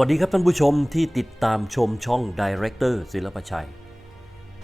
วัสดีครับท่านผู้ชมที่ติดตามชมช่อง Director ศิลปชัย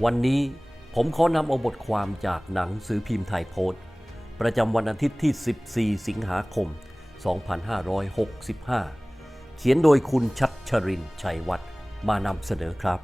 วันนี้ผมขอนำเอาบทความจากหนังสือพิมพ์ไทยโพสต์ ประจำวันอาทิตย์ที่ 14 สิงหาคม 2565 เขียนโดยคุณชัดชรินชัยวัฒน์มานำเสนอครับ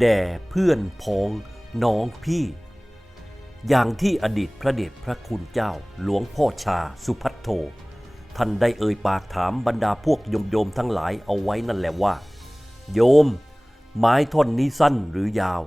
แด่เพื่อนพ้องน้องพี่ อย่างที่อดีตพระเดชพระคุณเจ้าหลวงพ่อชาสุพัทโท ท่านได้เอ่ยปากถามบรรดาพวกโยมโยมๆทั้งหลายเอาไว้นั่นแหละว่า โยม ไม้ท่อนนี้สั้นหรือยาว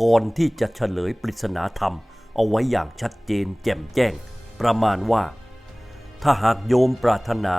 ก่อนที่จะเฉลยปริศนาธรรม เอาไว้อย่างชัดเจนแจ่มแจ้ง ประมาณว่า ถ้าหากโยมปรารถนา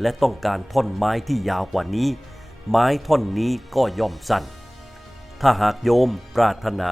และต้องการท่อนไม้ที่ยาวกว่านี้ ไม้ท่อนนี้ก็ย่อมสั้น ถ้าหากโยมปรารถนา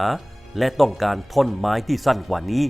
และต้องการท่อนไม้ที่สั้นกว่านี้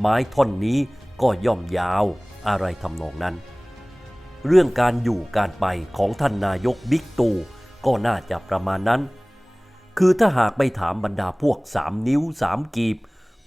ไม้ท่อนนี้ก็ย่อมยาวอะไรทำนองนั้น เรื่องการอยู่การไปของท่านนายกบิ๊กตู่ก็น่าจะประมาณนั้น คือถ้าหากไปถามบรรดาพวกสามนิ้วสามกีบ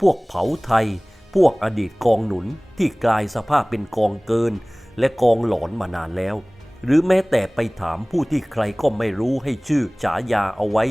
พวกเผาไทย พวกอดีตกองหนุนที่กลายสภาพเป็นกองเกิน และกองหลอนมานานแล้ว หรือแม้แต่ไปถามผู้ที่ใครก็ไม่รู้ให้ชื่อฉายาเอาไว้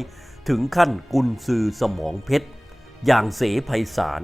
ถึงขั้นกุนซือสมองเพชร อย่างเสไพศาล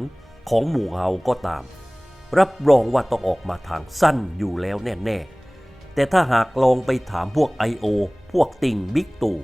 ของหมู่เฮาก็ตาม รับรองว่าต้องออกมาทางสั้นอยู่แล้วแน่ ๆ แต่ถ้าหากลองไปถามพวก I.O. พวกติ่งบิ๊กตู่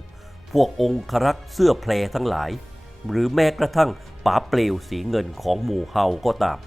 พวกองครักษ์เสื้อแพรทั้งหลาย หรือแม้กระทั่งป๋าเปลวสีเงินของหมู่เฮาก็ตาม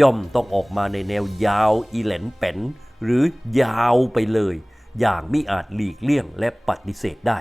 ย่อมต้องออกมาในแนวยาวอีแหลนแป๋นหรือยาวไปเลย อย่างมิอาจหลีกเลี่ยงและปฏิเสธได้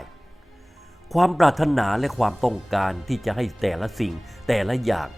ความปรารถนาและความต้องการที่จะให้แต่ละสิ่งแต่ละอย่าง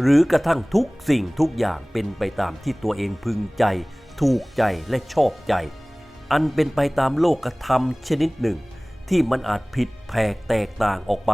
หรือกระทั่งทุกสิ่งทุกอย่างเป็นไปตามที่ตัวเองพึงใจ ถูกใจและชอบใจ อันเป็นไปตามโลกธรรมชนิดหนึ่ง ที่มันอาจผิดแผกแตกต่างออกไป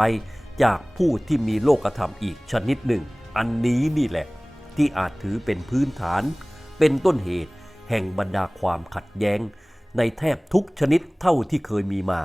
จากผู้ที่มีโลกธรรมอีกชนิดหนึ่ง อันนี้นี่แหละ ที่อาจถือเป็นพื้นฐาน เป็นต้นเหตุ แห่งบรรดาความขัดแย้ง ในแทบทุกชนิดเท่าที่เคยมีมา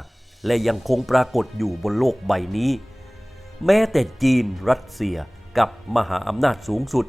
และยังคงปรากฏอยู่บนโลกใบนี้ แม้แต่จีนรัสเซียกับมหาอำนาจสูงสุด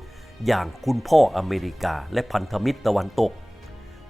อย่างคุณพ่ออเมริกาและพันธมิตรตะวันตก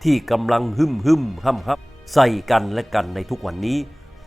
ที่กำลังหึมหึมห้ำฮับใส่กันและกันในทุกวันนี้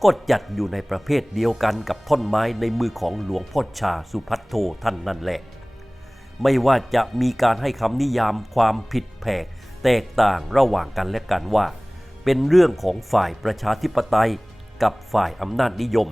ก็จัดอยู่ในประเภทเดียวกันกับท่อนไม้ในมือของหลวงพ่อชาสุพัทโทท่านนั่นแหละ ไม่ว่าจะมีการให้คำนิยามความผิดแผกแตกต่างระหว่างกันและกันว่า เป็นเรื่องของฝ่ายประชาธิปไตยกับฝ่ายอำนาจนิยม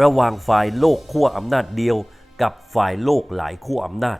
ระหว่างฝ่ายโลกขั้วอำนาจเดียวกับฝ่ายโลกหลายขั้วอำนาจ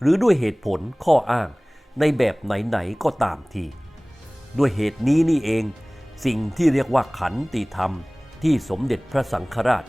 หรือด้วยเหตุผลข้ออ้างในแบบไหนๆก็ตามที ด้วยเหตุนี้นี่เอง สิ่งที่เรียกว่าขันติธรรม ที่สมเด็จพระสังฆราช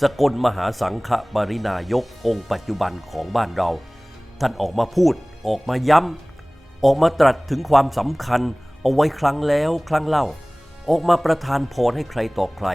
สกลมหาสังฆปรินายกองค์ปัจจุบันของบ้านเรา ท่านออกมาพูดออกมาย้ำ ออกมาตรัสถึงความสำคัญเอาไว้ครั้งแล้วครั้งเล่า ออกมาประทานพรให้ใครต่อใคร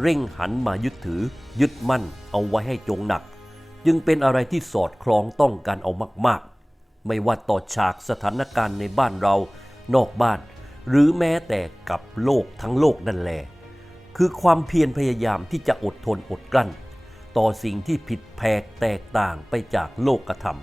เร่งหันมายึดถือ ยึดมั่นเอาไว้ให้จงหนัก จึงเป็นอะไรที่สอดคล้องต้องกันเอามากๆ ไม่ว่าต่อฉากสถานการณ์ในบ้านเรา นอกบ้าน หรือแม้แต่กับโลกทั้งโลกนั่นแหละคือความเพียรพยายามที่จะอดทนอดกลั้น ต่อสิ่งที่ผิดแผกแตกต่างไปจากโลกธรรม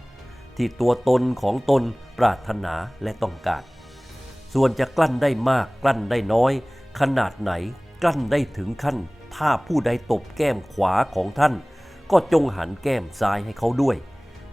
ที่ตัวตนของตนปรารถนาและต้องการ ส่วนจะกลั้นได้มากกลั้นได้น้อย ขนาดไหนกลั้นได้ถึงขั้น ถ้าผู้ใดตบแก้มขวาของท่าน ก็จงหันแก้มซ้ายให้เขาด้วย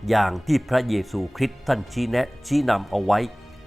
อย่างที่พระเยซูคริสต์ท่านชี้แนะชี้นำเอาไว้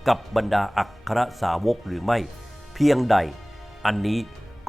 กับบรรดาอัครสาวกหรือไม่ เพียงใด อันนี้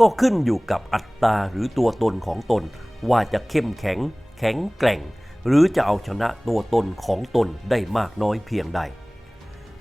ก็ขึ้นอยู่กับอัตตาหรือตัวตนของตน ว่าจะเข้มแข็ง แข็งแกร่ง หรือจะเอาชนะตัวตนของตนได้มากน้อยเพียงใด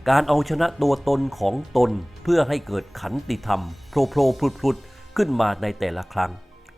การเอาชนะตัวตนของตนเพื่อให้เกิดขันติธรรมโผล่โผล่พลุดพลุดขึ้นมาในแต่ละครั้ง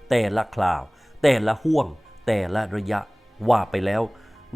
แต่ละคราว แต่ละห่วง แต่ละระยะว่าไปแล้ว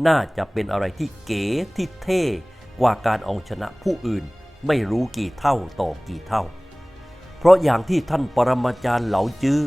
น่าจะเป็นอะไรที่เก๋ที่เท่ กว่าการเอาชนะผู้อื่นไม่รู้กี่เท่าต่อกี่เท่า เพราะอย่างที่ท่านปรมาจารย์เหลาจื้อ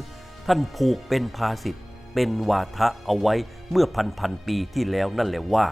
ท่านผูกเป็นภาษิตเป็นวาทะเอาไว้เมื่อพันพันปีที่แล้วนั่นแหละว่า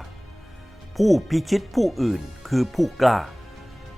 ผู้พิชิตผู้อื่นคือผู้กล้า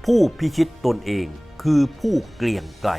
ผู้พิชิตตนเองคือผู้เกลียงไกล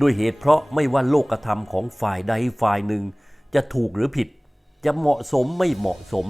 ด้วยเหตุเพราะไม่ว่าโลกธรรมของฝ่ายใดฝ่ายหนึ่ง จะถูกหรือผิด จะเหมาะสมไม่เหมาะสม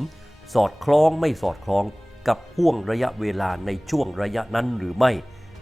สอดคล้องไม่สอดคล้อง กับห่วงระยะเวลาในช่วงระยะนั้นหรือไม่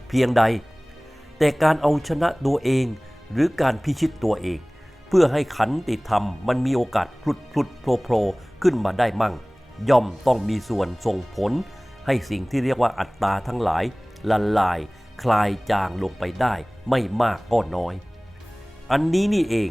เพียงใด แต่การเอาชนะตัวเองหรือการพิชิตตัวเอง เพื่อให้ขันติธรรมมันมีโอกาสพลุดพลุดโผล่โผล่ขึ้นมาได้มั่ง ย่อมต้องมีส่วนส่งผล ให้สิ่งที่เรียกว่าอัตตาทั้งหลายละลาย คลายจางลงไปได้ ไม่มากก็น้อย อันนี้นี่เอง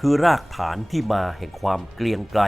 คือรากฐานที่มาแห่งความเกรียงไกร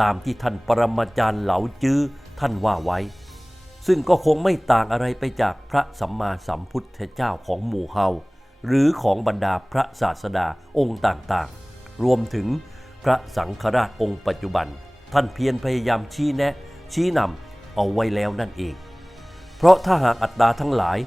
ตามที่ท่านปรมาจารย์เหลาจื้อท่านว่าไว้ ซึ่งก็คงไม่ต่างอะไรไปจากพระสัมมาสัมพุทธเจ้าของหมู่เฮาหรือของบรรดาพระศาสดาองค์ต่างๆ รวมถึงพระสังฆราชองค์ปัจจุบัน ท่านเพียรพยายามชี้แนะ ชี้นำเอาไว้แล้วนั่นเอง เพราะถ้าหากอัตตาทั้งหลาย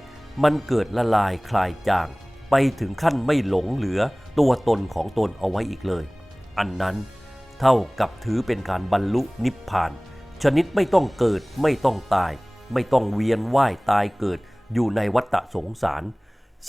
มันเกิดละลายคลายจาง ไปถึงขั้นไม่หลงเหลือตัวตนของตนเอาไว้อีกเลย อันนั้นเท่ากับถือเป็นการบรรลุนิพพาน ชนิดไม่ต้องเกิดไม่ต้องตาย ไม่ต้องเวียนว่ายตายเกิดอยู่ในวัฏสงสาร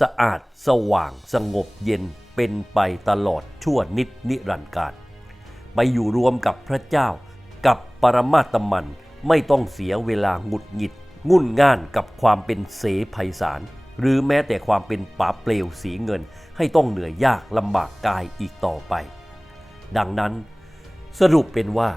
สะอาดสว่างสงบเย็นเป็นไปตลอดชั่วนิดนิรันดร์การไปอยู่รวมกับพระเจ้ากับปรมาตมันไม่ต้องเสียเวลาหงุดหงิด งุ่นง่านกับความเป็นเสภัยสาร หรือแม้แต่ความเป็นป๋าเปลวสีเงิน ให้ต้องเหนื่อยยากลำบากกายอีกต่อไป ดังนั้นสรุปเป็นว่า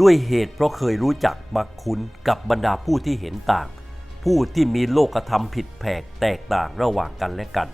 ด้วยเหตุเพราะเคยรู้จักมักคุ้นกับบรรดาผู้ที่เห็นต่าง ผู้ที่มีโลกธรรมผิดแผกแตกต่างระหว่างกันและกัน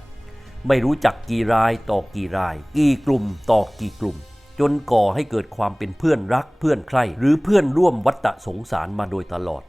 ไม่รู้จักกี่รายต่อกี่ราย กี่กลุ่มต่อกี่กลุ่ม จนก่อให้เกิดความเป็นเพื่อนรักเพื่อนใคร่หรือเพื่อนร่วมวัฏสงสารมาโดยตลอด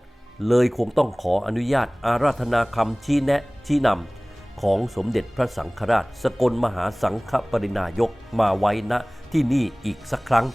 เลยคงต้องขออนุญาตอาราธนาคำชี้แนะชี้นำของสมเด็จพระสังฆราช สกลมหาสังฆปรินายกมาไว้ณที่นี่อีกสักครั้ง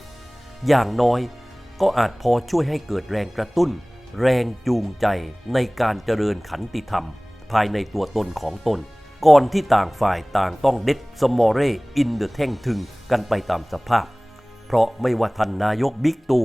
อย่างน้อย ก็อาจพอช่วยให้เกิดแรงกระตุ้น แรงจูงใจในการเจริญขันติธรรม ภายในตัวตนของตน ก่อนที่ต่างฝ่ายต่างต้องเด็ดสมอเรอินเดอะแท่งถึงกันไปตามสภาพ เพราะไม่ว่าท่านนายกบิ๊กตู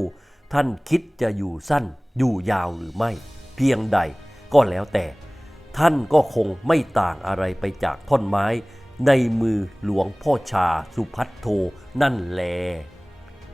ท่านคิดจะอยู่สั้นอยู่ยาวหรือไม่ เพียงใดก็แล้วแต่ ท่านก็คงไม่ต่างอะไรไปจากท่อนไม้ในมือหลวงพ่อชาสุพัทโทนั่นแล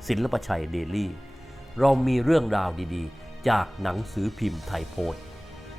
ศิลปชัยเดลี่ เรามีเรื่องราวดีๆ จากหนังสือพิมพ์ไทยโพสต์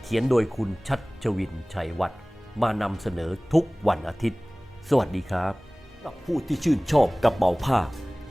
เขียนโดยคุณชัดชวินชัยวัฒน์มานำเสนอทุกวันอาทิตย์ สวัสดีครับสำหรับผู้ที่ชื่นชอบกระเป๋าผ้า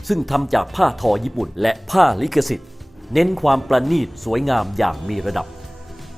ซึ่งทำจากผ้าทอญี่ปุ่น และผ้าลิขสิทธิ์ เน้นความประณีตสวยงามอย่างมีระดับ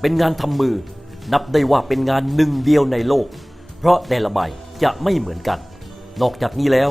เป็นงานทำมือ นับได้ว่าเป็นงานหนึ่งเดียวในโลก เพราะแต่ละใบจะไม่เหมือนกัน นอกจากนี้แล้ว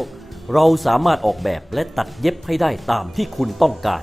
เราสามารถออกแบบและตัดเย็บให้ได้ตามที่คุณต้องการ